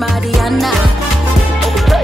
Mariana.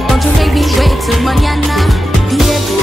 Don't you make me wait till mañana, Diego.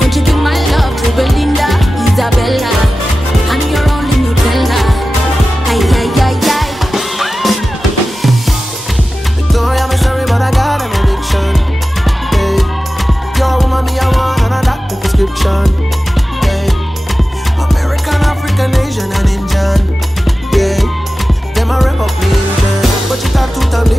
Don't you give my love to Belinda, Isabella. I'm your only Nutella. Ay, ay, ay, ay. Victoria, I'm sorry, but I got an addiction. Hey, you're a woman, me, I want, and I got the prescription.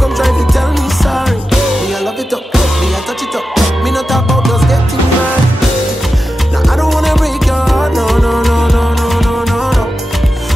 come try to tell me sorry. Me, I love it up, me, I touch it up. Me, not about getting. Now, I don't wanna break your heart, no, no, no, no, no, no, no.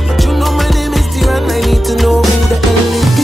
But you know my name is I need to know who the hell is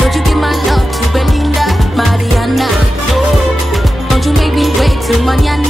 Don't you give my love to Belinda, Mariana. Don't you make me wait mañana.